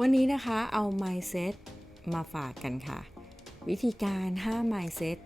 วันนี้นะคะเอา mindset มาฝากกันค่ะ วิธีการ 5 mindset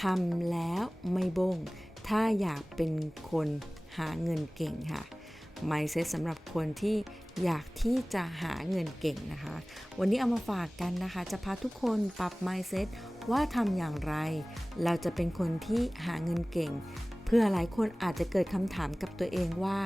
ทำแล้วไม่บง ถ้าอยากเป็นคนหาเงินเก่งค่ะ mindset สำหรับคนที่อยากที่จะหาเงินเก่งนะคะ วันนี้เอามาฝากกันนะคะ จะพาทุกคนปรับ mindset ว่าทำอย่างไร เราจะเป็นคนที่หาเงินเก่ง เพื่อหลายคนอาจจะเกิดคำถามกับตัวเองว่า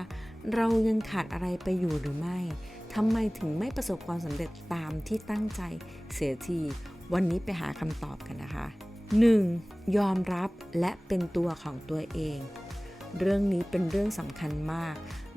เรายังขาดอะไรไปอยู่หรือไม่ ทำไมถึงไม่ประสบความสำเร็จตามที่ตั้งใจเสียที วันนี้ไปหาคำตอบกันนะคะ 1. ยอมรับและเป็นตัวของตัวเอง เรื่องนี้เป็นเรื่องสำคัญมาก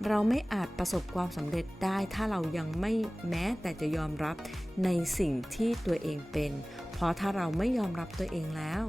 เราไม่อาจประสบความสำเร็จได้ ถ้าเรายังไม่แม้แต่จะยอมรับในสิ่งที่ตัวเองเป็น เพราะถ้าเราไม่ยอมรับตัวเองแล้ว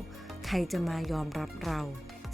ใครจะมายอมรับเรา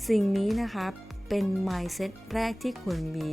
สิ่งนี้นะคะเป็น mindset แรกที่ควรมี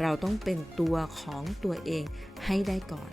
เราต้องเป็นตัวของตัวเองให้ได้ก่อน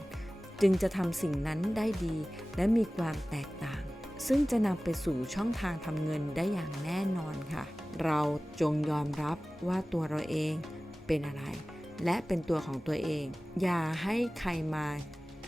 จึงจะทำสิ่งนั้นได้ดีและมีความแตกต่าง ซึ่งจะนำไปสู่ช่องทางทำเงินได้อย่างแน่นอนค่ะ เราจงยอมรับว่าตัวเราเองเป็นอะไร และเป็นตัวของตัวเอง อย่าให้ใครมา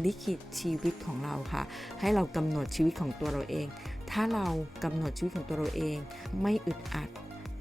ลิขิตชีวิตของเราค่ะ ให้เรากำหนดชีวิตของตัวเราเอง ถ้าเรากำหนดชีวิตของตัวเราเอง ไม่อึดอัด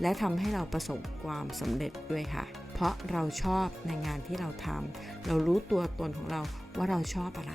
และทำให้เราประสบความสำเร็จด้วยค่ะ เพราะเราชอบในงานที่เราทำเรารู้ตัวตนของเราว่าเราชอบอะไร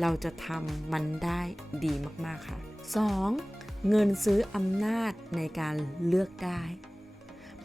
เราจะทำมันได้ดีมากๆค่ะ 2. เงินซื้ออำนาจในการเลือกได้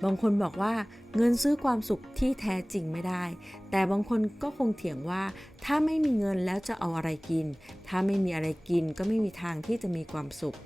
บางคนบอกว่าเงินซื้อความสุขที่แท้จริงไม่ได้ แต่บางคนก็คงเถียงว่า ถ้าไม่มีเงินแล้วจะเอาอะไรกิน ถ้าไม่มีอะไรกินก็ไม่มีทางที่จะมีความสุข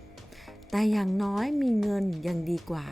แต่อย่างน้อยมีเงินยังดีกว่า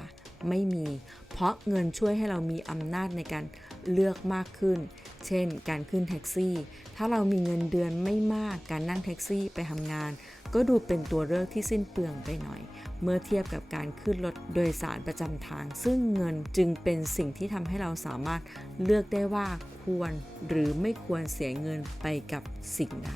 ไม่มี เพราะเงินช่วยให้เรามีอำนาจในการเลือกมากขึ้น เช่น การขึ้นแท็กซี่ ถ้าเรามีเงินเดือนไม่มาก การนั่งแท็กซี่ไปทำงาน ก็ดูเป็นตัวเลือกที่สิ้นเปลืองไปหน่อย เมื่อเทียบกับการขึ้นรถโดยสารประจำทาง ซึ่งเงินจึงเป็นสิ่งที่ทำให้เราสามารถเลือกได้ว่าควรหรือไม่ควรเสียเงินไปกับสิ่งใด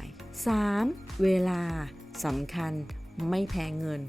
3. เวลาสำคัญไม่แพ้เงิน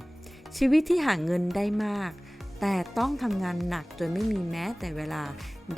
ชีวิตที่หาเงินได้มาก แต่ต้องทำงานหนักจนไม่มีแม้แต่เวลา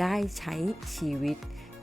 ได้ใช้ชีวิต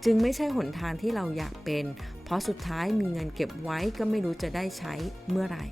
จึงไม่ใช่หนทางที่เราอยากเป็น เพราะสุดท้ายมีเงินเก็บไว้ก็ไม่รู้จะได้ใช้เมื่อไหร่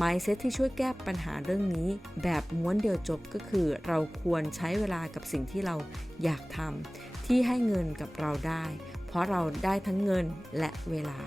mindset ที่ช่วยแก้ปัญหาเรื่องนี้ แบบม้วนเดียวจบก็คือ เราควรใช้เวลากับสิ่งที่เราอยากทำที่ให้เงินกับเราได้ เพราะเราได้ทั้งเงินและเวลา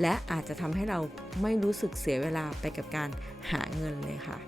และอาจจะทำให้เราไม่รู้สึกเสียเวลาไปกับการหาเงินเลยค่ะ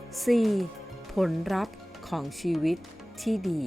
4. ผลลัพธ์ ของชีวิตที่ดี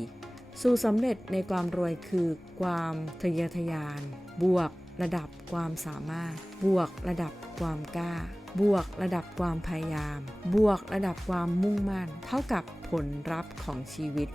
สู่สำเร็จในความรวยคือความทะเยอทะยาน บวกระดับความสามารถ บวกระดับความกล้า บวกระดับความพยายาม บวกระดับความมุ่งมั่น เท่ากับผลลัพธ์ของชีวิต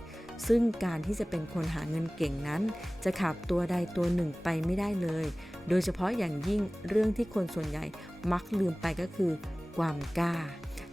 ซึ่งการที่จะเป็นคนหาเงินเก่งนั้น จะขับตัวใดตัวหนึ่งไปไม่ได้เลย โดยเฉพาะอย่างยิ่งเรื่องที่คนส่วนใหญ่มักลืมไปก็คือ ความกล้า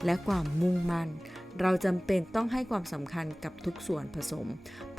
และความมุ่งมั่น เราจำเป็นต้องให้ความสำคัญกับทุกส่วนผสม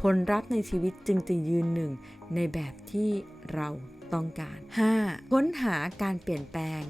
ผลลัพธ์ในชีวิตจึงจะยืนหนึ่งในแบบที่เราต้องการ 5. ค้นหาการเปลี่ยนแปลง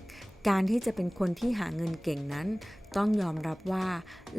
การที่จะเป็นคนที่หาเงินเก่งนั้น ต้องยอมรับว่า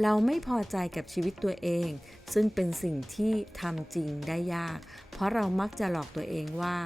เราไม่พอใจกับชีวิตตัวเอง ซึ่งเป็นสิ่งที่ทำจริงได้ยาก เพราะเรามักจะหลอกตัวเองว่า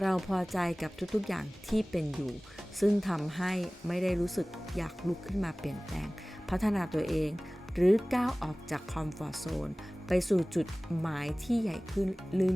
เราพอใจกับทุกๆอย่างที่เป็นอยู่ ซึ่งทำให้ไม่ได้รู้สึกอยากลุกขึ้นมาเปลี่ยนแปลง พัฒนาตัวเองหรือก้าวออกจากคอมฟอร์ z โซนไปสู่จุดหมายที่ใหญ่ขึ้น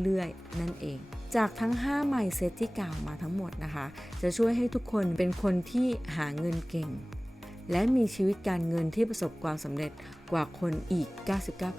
เรื่อยๆ นั่นเอง จากทั้ง5 mindset ที่กล่าวมาทั้งหมดนะคะ จะช่วยให้ทุกคนเป็นคนที่หาเงินเก่ง และมีชีวิตการเงินที่ประสบความสำเร็จกว่าคนอีก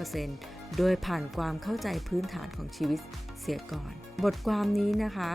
99%โดยผ่านความเข้าใจพื้นฐานของชีวิตเสียก่อน บทความนี้นะคะ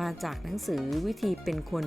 มาจากหนังสือวิธีเป็นคน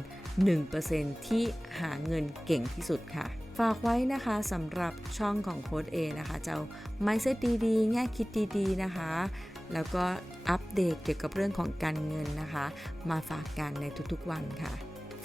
1%ที่หาเงินเก่งที่สุดค่ะ ฝากไว้นะคะสำหรับช่องของโค้ดเอนะคะจะเอา mindset ดีๆ แง่คิดดีๆนะคะ แล้วก็อัปเดตเกี่ยวกับเรื่องของการเงินนะคะ มาฝากกันในทุกๆวันค่ะ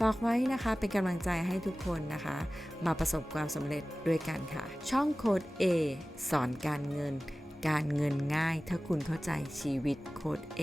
ฝากไว้นะคะเป็นกำลังใจให้ทุกคนนะคะ มาประสบความสำเร็จด้วยกันค่ะ ช่องโค้ด A สอนการเงิน การเงินง่าย ถ้าคุณเข้าใจชีวิตโค้ด A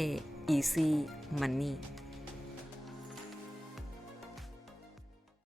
easy money